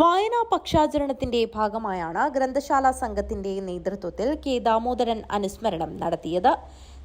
വായനാ പക്ഷാചരണത്തിന്റെ ഭാഗമായാണ് ഗ്രന്ഥശാല സംഘത്തിന്റെ നേതൃത്വത്തിൽ കെ ദാമോദരൻ അനുസ്മരണം നടത്തിയത്.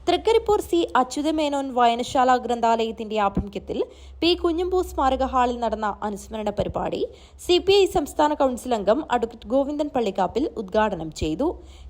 തൃക്കരിപ്പൂർ സി അച്യുതമേനോൻ വായനശാല ഗ്രന്ഥാലയത്തിന്റെ ആഭിമുഖ്യത്തിൽ പി കുഞ്ഞമ്പൂ സ്മാരക ഹാളിൽ നടന്ന അനുസ്മരണ പരിപാടി സി പി ഐ സംസ്ഥാന കൌൺസിൽ അംഗം അഡ്വക്കേറ്റ് ഗോവിന്ദൻ പള്ളിക്കാപ്പിൽ ഉദ്ഘാടനം ചെയ്തു.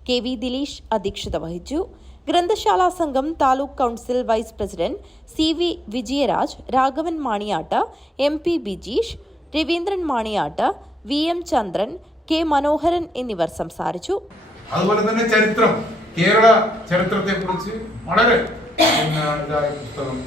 കെ വി ദിലീഷ് അധ്യക്ഷത വഹിച്ചു. ഗ്രന്ഥശാല സംഘം taluk council vice president C V Vijayaraj Raghavan Maniyat M P Bijeesh Raveendran Maniyat V M Chandran K Manoharan എന്നിവർ സംസാരിച്ചു. അതുപോലെ തന്നെ ചരിത്രം. കേരള ചരിത്രത്തെ കുറിച്ച് വളരെ പുസ്തകം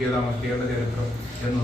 കേരള ചരിത്രം എന്ന്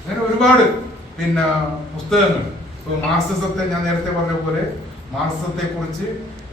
അങ്ങനെ ഒരുപാട് പിന്നെ പുസ്തകങ്ങൾ. ഇപ്പോൾ ഞാൻ നേരത്തെ പറഞ്ഞ പോലെ മാർക്സിസത്തെ കുറിച്ച്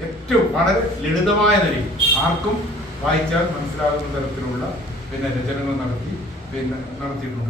ഏറ്റവും വളരെ ലളിതമായ നിലയിൽ ആർക്കും വായിച്ചാൽ മനസ്സിലാകുന്ന തരത്തിലുള്ള പിന്നെ രചനകൾ നടത്തി പിന്നെ നടത്തിയിട്ടുണ്ട്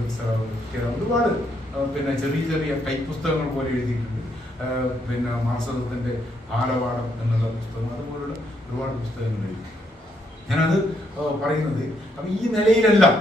ഒരുപാട് പിന്നെ ചെറിയ ചെറിയ കൈപ്പുസ്തകങ്ങൾ പോലെ എഴുതിയിട്ടുണ്ട്. പിന്നെ മാർക്സിസത്തിന്റെ ആലവാടം എന്നുള്ള പുസ്തകം അതുപോലുള്ള ഒരുപാട് പുസ്തകങ്ങൾ എഴുതി. ഞാനത് പറയുന്നത് അപ്പം ഈ നിലയിലെല്ലാം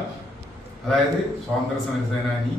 അതായത് സ്വാതന്ത്ര്യ സമര സേനാനി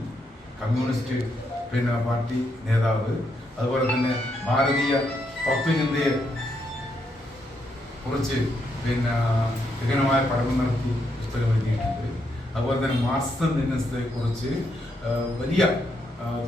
കമ്മ്യൂണിസ്റ്റ് പിന്നെ പാർട്ടി നേതാവ് അതുപോലെ തന്നെ ഭാരതീയ തത്വചിന്തയെ കുറിച്ച് പിന്നെ ഗഹനമായ പഠനം നടത്തി പുസ്തകം എഴുതിയിട്ടുണ്ട് അതുപോലെ തന്നെ മാസ്റ്റർ ലെനിനിസത്തെ കുറിച്ച് വലിയ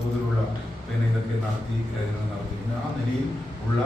തോതിലുള്ള പിന്നെ ഇതൊക്കെ നടത്തി കാര്യങ്ങൾ നടത്തി. ആ നിലയിൽ ഉള്ള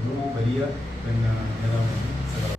ഒരു വലിയ പിന്നെ നേതാവാണ്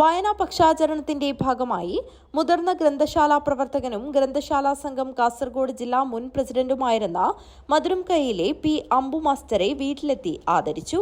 വായനാ പക്ഷാചരണത്തിന്റെ ഭാഗമായി മുതിർന്ന ഗ്രന്ഥശാല പ്രവർത്തകനും ഗ്രന്ഥശാല സംഘം കാസർഗോഡ് ജില്ലാ മുൻ പ്രസിഡന്റുമായിരുന്ന മധുരംകൈയിലെ പി അമ്പു മാസ്റ്ററെ വീട്ടിലെത്തി ആദരിച്ചു.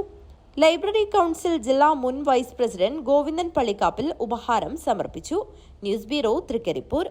ലൈബ്രറി കൗൺസിൽ ജില്ലാ മുൻ വൈസ് പ്രസിഡന്റ് ഗോവിന്ദൻ പള്ളിക്കാപ്പിൽ ഉപഹാരം സമർപ്പിച്ചു. News bureau Trikaripur.